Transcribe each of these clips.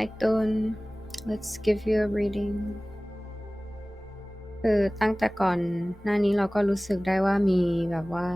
Hi Tun let's give you a reading คือตั้งแต่ก่อนหน้านี้เราก็รู้สึกได้ว่ามีแบบว่า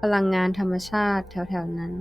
พลังงานธรรมชาติแถวๆนั้น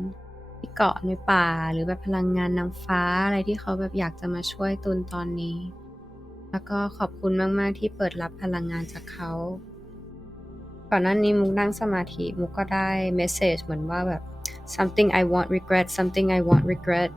ที่เกาะในป่าหรือแบบพลังงานนางฟ้าอะไรที่เขาแบบอยากจะมาช่วยตุนตอนนี้ แล้วก็ขอบคุณมากๆที่เปิดรับพลังงานจากเขา ก่อนหน้านี้มุกนั่งสมาธิมุกก็ได้เมสเซจเหมือนว่าแบบ something I want regret something I want regret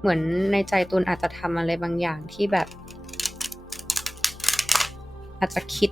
เหมือนในใจตุนอาจจะทำอะไรบางอย่างที่แบบ อาจจะคิด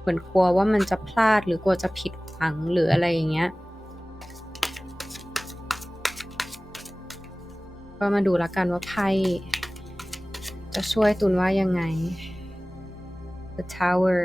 เหมือนกลัวว่ามันจะพลาดหรือกลัวจะผิดหวังหรืออะไรอย่างเงี้ย ก็มาดูล้วกันว่าไพ่จะช่วยตุนว่ายังไง The Tower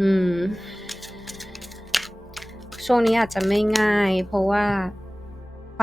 อืม ช่วงนี้อาจจะไม่ง่ายเพราะว่า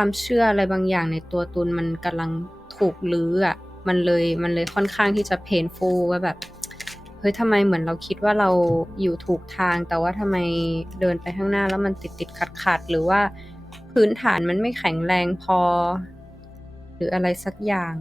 ความเชื่ออะไรบางอย่างในตัวตุนมันกำลังถูกลื้ออะมันเลยมันเลยค่อนข้างที่จะเพนฟูว่าแบบเฮ้ยทำไมเหมือนเราคิดว่าเราอยู่ถูกทาง แต่ว่าทำไมเดินไปข้างหน้าแล้วมันติดติดขัดขัดหรือว่าพื้นฐานมันไม่แข็งแรงพอ หรืออะไรสักอย่าง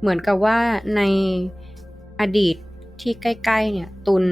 เหมือนกับว่าในอดีตที่ใกล้ ๆ เนี่ย ตุน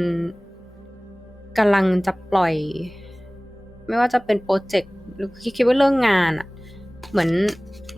กำลังจะปล่อย ไม่ว่าจะเป็นโปรเจกต์หรือคิดว่าเรื่องงานอะเหมือน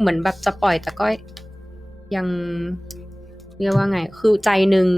เหมือนแบบจะปล่อยแต่ก็ยังเรียกว่าไง คือใจหนึ่ง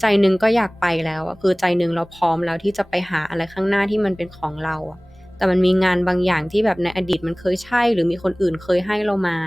ใจหนึ่งก็อยากไปแล้วอะคือใจหนึ่งเราพร้อมแล้วที่จะไปหาอะไรข้างหน้าที่มันเป็นของเราอะแต่มันมีงานบางอย่างที่แบบในอดีตมันเคยใช่ หรือมีคนอื่นเคยให้เรามา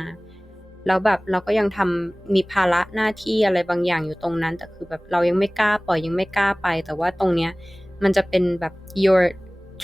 แล้วแบบเราก็ยังทำมีภาระหน้าที่อะไรบางอย่างอยู่ตรงนั้น แต่คือแบบเรายังไม่กล้าปล่อยยังไม่กล้าไป แต่ว่าตรงเนี้ยมันจะเป็นแบบ your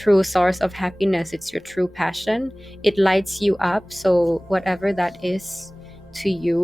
true source of happiness it's your true passion it lights you up so whatever that is to you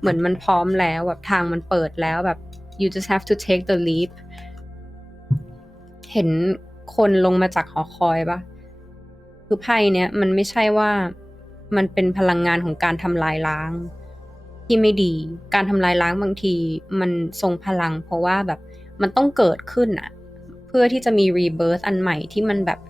เหมือนมันพร้อมแล้วแบบทางมันเปิดแล้วแบบ you just have to take the leap เห็นคนลงมาจากหอคอยปะคือไพ่เนี้ยมันไม่ใช่ว่ามันเป็นพลังงานของการทำลายล้าง ที่ไม่ดี การทำลายล้างบางที มันทรงพลัง เพราะว่าแบบมันต้องเกิดขึ้นอะ พื่อที่จะมี rebirth อันใหม่ที่มันแบบ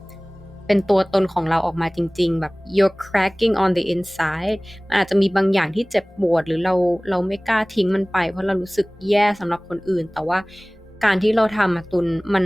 เป็นตัวตนของเราออกมาจริง ๆ แบบ you're cracking on the inside มันอาจจะมีบางอย่างที่เจ็บปวด หรือเราเราไม่กล้าทิ้งมันไป เพราะเรารู้สึกแย่สำหรับคนอื่น แต่ว่าการที่เราทำอะตุนมัน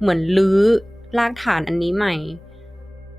เหมือนลื้อรากฐานอันนี้ใหม่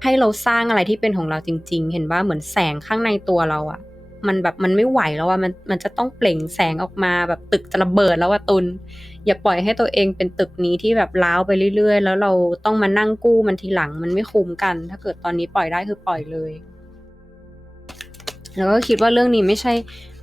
ให้เราสร้างอะไรที่เป็นของเราจริง ๆ เห็นว่าเหมือนแสงข้างในตัวเราอะมันแบบมันไม่ไหวแล้วอะมันมันจะต้องเปล่งแสงออกมาแบบตึกจะระเบิดแล้วอะตุน อย่าปล่อยให้ตัวเองเป็นตึกนี้ที่แบบล้าวไปเรื่อยๆ แล้วเราต้องมานั่งกู้มันทีหลังมันไม่คุ้มกัน ถ้าเกิดตอนนี้ปล่อยได้คือปล่อยเลย แล้วก็คิดว่าเรื่องนี้ไม่ใช่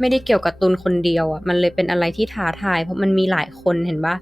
ไม่ได้เกี่ยวกับตุนคนเดียวอะ มันเลยเป็นอะไรที่ท้าทาย เพราะมันมีหลายคนเห็นปะ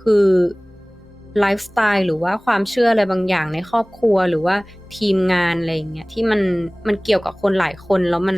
คือไลฟ์สไตล์หรือว่าความเชื่ออะไรบางอย่างในครอบครัวหรือว่าทีมงานอะไรอย่างเงี้ยที่มันมันเกี่ยวกับคนหลายคนแล้วมัน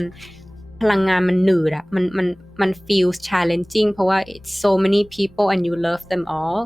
พลังงานมันหนืดอะมันมันมัน feels challenging เพราะว่า it's so many people and you love them all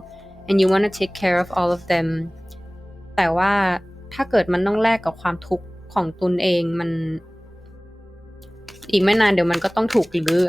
and you want to take care of all of them แต่ว่าถ้าเกิดมันต้องแลกกับความทุกข์ของตนเองมัน อีกไม่นานเดี๋ยวมันก็ต้องถูกลื้อ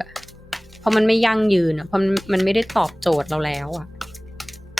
เพราะมันไม่ยั่งยืนอะเพราะมันมันไม่ได้ตอบโจทย์เราแล้วอะ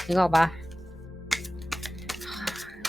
นึกออกปะ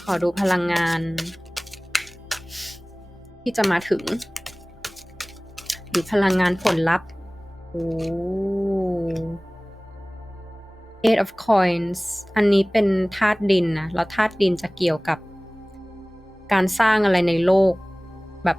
ขอดูพลังงาน ที่จะมาถึง รือพลังงานผลลัพธ์โอ้ Eight of Coins อันนี้เป็นธาตุดินนะแล้วธาตุดินจะเกี่ยวกับ การสร้างอะไรในโลก แบบ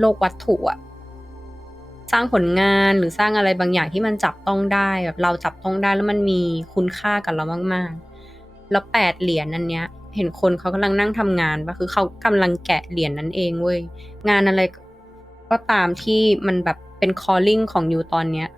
โลกวัตถุอะสร้างผลงานหรือสร้างอะไรบางอย่างที่มันจับต้องได้แบบเราจับต้องได้แล้วมันมีคุณค่ากับเรามากๆ แล้วแปดเหรียญอันเนี้ย เห็นคนเขากำลังนั่งทำงานปะคือเขากำลังแกะเหรียญนั้นเองเว้ยงานอะไร ก็ตามที่มันแบบเป็น calling ของอยู่ตอนเนี้ย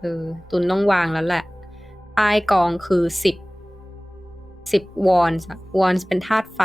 เออตุนต้องวางแล้วแหละใต้กองคือสิบสิบวอนส์วอนส์เป็นธาตุไฟ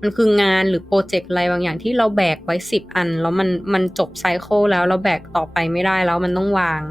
มันคืองานหรือโปรเจกต์อะไรบางอย่างที่เราแบกไว้สิบอัน แล้วมันมันจบไซเคิลแล้วเราแบกต่อไปไม่ได้แล้วมันต้องวาง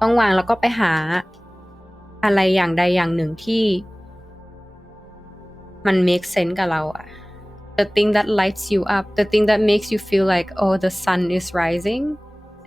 ต้องวางแล้วก็ไปหาอะไรอย่างใดอย่างหนึ่งที่ มัน make sense กับเราอะ the thing that lights you up the thing that makes you feel like oh the sun is rising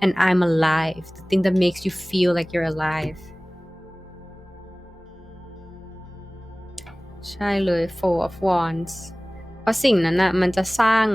and I'm alive the thing that makes you feel like you're alive ใช่เลย four of wands เพราะสิ่งนั้นอะมันจะสร้าง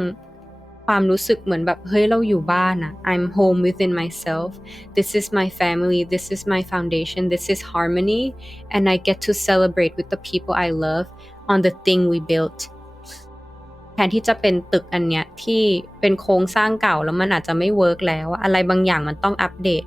ความรู้สึกเหมือนแบบ เฮ้ย เราอยู่บ้านอะ I'm home within myself this is my family this is my foundation this is harmony and I get to celebrate with the people I love on the thing we built แทนที่จะเป็นตึกอันเนี้ยที่เป็นโครงสร้างเก่าแล้วมันอาจจะไม่เวิร์กแล้วอะไรบางอย่างมันต้องอัปเดต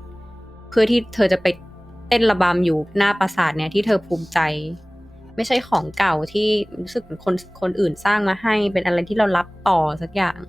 เพื่อที่เธอจะไปเต้นระบำอยู่หน้าปราสาทเนี่ยที่เธอภูมิใจ ไม่ใช่ของเก่าที่รู้สึกเหมือนคนคนอื่นสร้างมาให้เป็นอะไรที่เรารับต่อสักอย่าง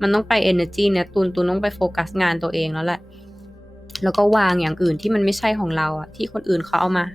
มันต้องไป energy เนี่ยตูนตูนต้องไปโฟกัสงานตัวเองแล้วแหละแล้วก็วางอย่างอื่นที่มันไม่ใช่ของเราอะที่คนอื่นเขาเอามา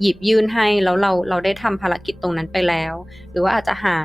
หยิบยื่นให้แล้วเราเราได้ทำภารกิจตรงนั้นไปแล้ว หรือว่าอาจจะหา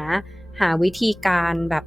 หาวิธีการแบบ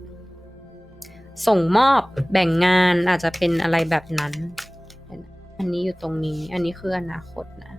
ส่งมอบแบ่งงานอาจจะเป็นอะไรแบบนั้น อันนี้อยู่ตรงนี้ อันนี้คืออนาคตนะ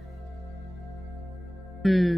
อืม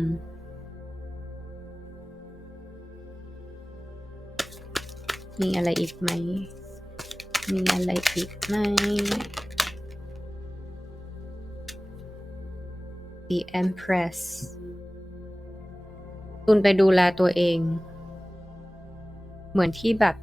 มีอะไรอีกไหม มีอะไรอีกไหม The Empress ตุนไปดูแลตัวเอง เหมือนที่แบบ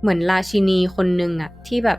เหมือนราชินีคนหนึ่งอะที่แบบ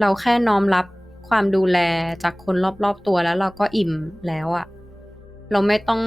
เราแค่น้อมรับความดูแลจากคนรอบๆตัวแล้วเราก็อิ่มแล้วอะเราไม่ต้อง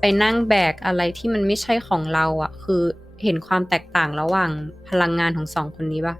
ไปนั่งแบกอะไรที่มันไม่ใช่ของเราอะคือเห็นความแตกต่างระหว่างพลังงานของสองคนนี้ปะ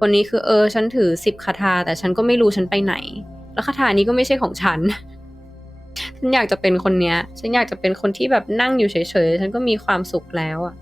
คนนี้คือเออ ฉันถือสิบคาถาแต่ฉันก็ไม่รู้ฉันไปไหน แล้วคาถานี้ก็ไม่ใช่ของฉัน ฉันอยากจะเป็นคนเนี้ย ฉันอยากจะเป็นคนที่แบบนั่งอยู่เฉยๆ ฉันก็มีความสุขแล้วอะ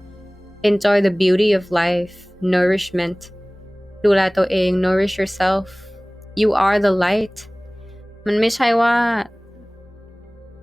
enjoy the beauty of life nourishment ดูแลตัวเอง nourish yourself you are the light มันไม่ใช่ว่า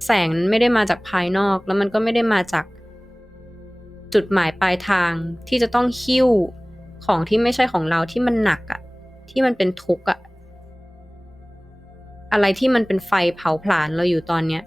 แสงไม่ได้มาจากภายนอก แล้วมันก็ไม่ได้มาจากจุดหมายปลายทางที่จะต้องหิ้วของที่ไม่ใช่ของเราที่มันหนักอะที่มันเป็นทุกข์อะ อะไรที่มันเป็นไฟเผาผลาญเราอยู่ตอนเนี้ย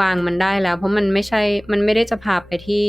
วางมันได้แล้ว เพราะมันไม่ใช่ มันไม่ได้จะพาไปที่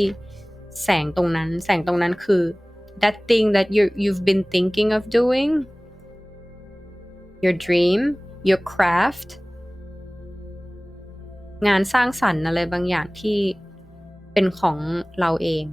แสงตรงนั้น แสงตรงนั้นคือ that thing that you you've been thinking of doing your dream your craft งานสร้างสรรค์อะไรบางอย่างที่เป็นของเราเอง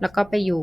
แล้วก็ไปอยู่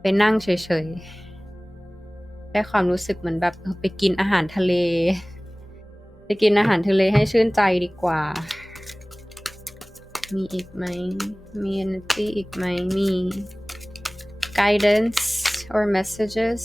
ไปนั่งเฉยๆ ได้ความรู้สึกเหมือนแบบไปกินอาหารทะเล ไปกินอาหารทะเลให้ชื่นใจดีกว่า มีอีกไหม มี energy อีกไหม มี guidance or messages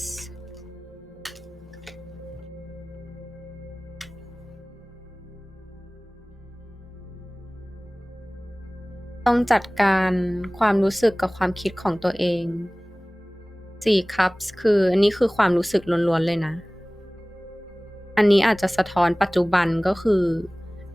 ต้องจัดการความรู้สึกกับความคิดของตัวเอง สี่คัพคืออันนี้คือความรู้สึกล้วนๆเลยนะ อันนี้อาจจะสะท้อนปัจจุบันก็คือ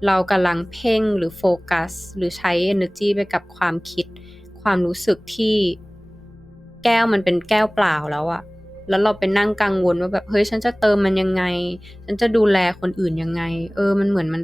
เรากำลังเพ่งหรือโฟกัส หรือใช้ energy ไปกับความคิด ความรู้สึกที่แก้วมันเป็นแก้วเปล่าแล้วอะแล้วเราไปนั่งกังวลว่าแบบเฮ้ยฉันจะเติมมันยังไง ฉันจะดูแลคนอื่นยังไง เออ มันเหมือนมัน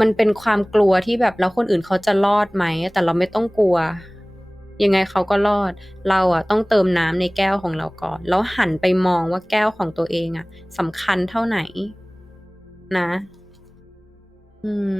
มันเป็นความกลัวที่แบบแล้วคนอื่นเขาจะรอดไหม แต่เราไม่ต้องกลัว ยังไงเขาก็รอด เราอะต้องเติมน้ำในแก้วของเราก่อน แล้วหันไปมองว่าแก้วของตัวเองอะสำคัญเท่าไหน นะ อืม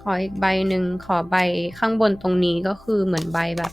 ขออีกใบหนึ่งขอใบข้างบนตรงนี้ก็คือเหมือนใบแบบ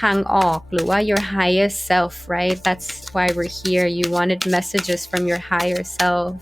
ทางออกหรือว่า your highest self right that's why we're here you wanted messages from your higher self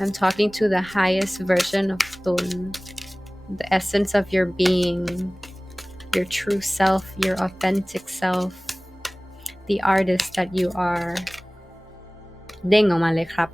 I'm talking to the highest version of Tun the essence of your being your true self your authentic self the artist that you are เด้งออกมาเลยครับ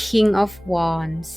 King of Wands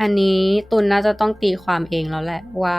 อันนี้ตุนน่าจะต้องตีความเองแล้วแหละว่า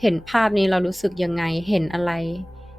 เห็นภาพนี้เรารู้สึกยังไง เห็นอะไร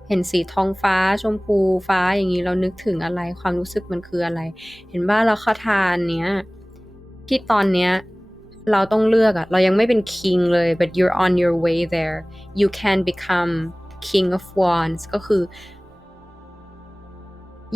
เห็นสีทองฟ้า ชมพูฟ้าอย่างนี้เรานึกถึงอะไร ความรู้สึกมันคืออะไร เห็นว่าเราคาทานเนี้ย ที่ตอนเนี้ยเราต้องเลือกอะเรายังไม่เป็น king เลย but you're on your way there you can become king of wands ก็คือ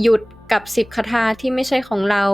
หยุดกับสิบคาถาที่ไม่ใช่ของเรา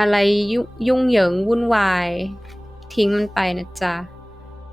อะไรยุยุ่งเหยิงวุ่นวาย ทิ้งมันไปนะจ๊ะ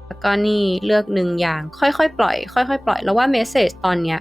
แล้วก็นี่เลือกหนึ่งอย่าง ค่อยๆปล่อย ค่อยๆปล่อย แล้วว่าเมสเซจตอนเนี้ย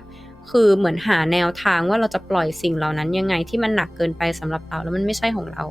คือเหมือนหาแนวทางว่าเราจะปล่อยสิ่งเหล่านั้นยังไงที่มันหนักเกินไปสำหรับเราแล้วมันไม่ใช่ของเรา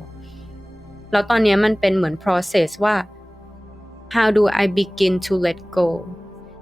แล้วตอนนี้มันเป็นเหมือน process ว่า how do I begin to let go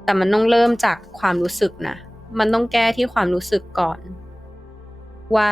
แต่มันต้องเริ่มจากความรู้สึกนะ มันต้องแก้ที่ความรู้สึกก่อน ว่า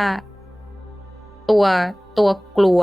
ตัวตัวกลัว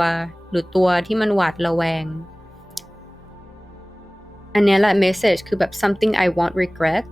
หรือตัวที่มันหวาดระแวง อันนี้แหละ message คือแบบ something I won't regret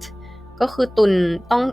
ก็คือตุนต้อง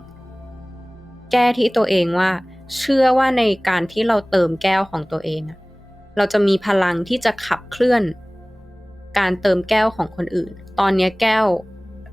แก้ที่ตัวเองว่า เชื่อว่าในการที่เราเติมแก้วของตัวเองอะ เราจะมีพลังที่จะขับเคลื่อน การเติมแก้วของคนอื่น ตอนนี้แก้ว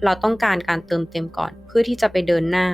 เราต้องการการเติมเต็มก่อน เพื่อที่จะไปเดินหน้า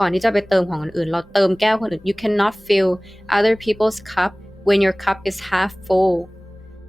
ก่อนที่จะไปเติมของคนอื่น เราเติมแก้วคนอื่น you cannot fill other people's cup when your cup is half full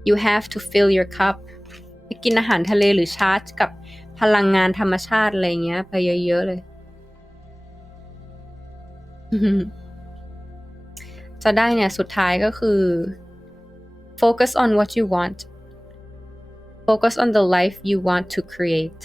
you have to fill your cup ไปกินอาหารทะเลหรือชาร์จกับพลังงานธรรมชาติอะไรเงี้ย ไปเยอะ ๆ เลย จะได้เนี่ยสุดท้ายก็คือ focus on what you want focus on the life you want to create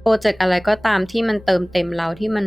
โปรเจกต์อะไรก็ตามที่มันเติมเต็มเราที่มัน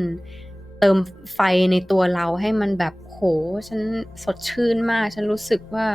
เติมไฟในตัวเราให้มันแบบโห ฉันสดชื่นมาก ฉันรู้สึกว่า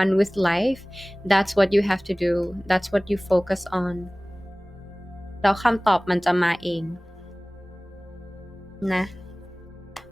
one with life that's what you have to do that's what you focus on แล้วคำตอบมันจะมาเอง นะ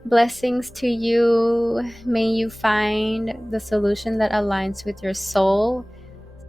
Blessings to you. May you find the solution that aligns with your soul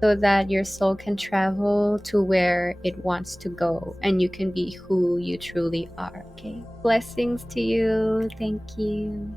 so that your soul can travel to where it wants to go and you can be who you truly are. Okay. Blessings to you. Thank you.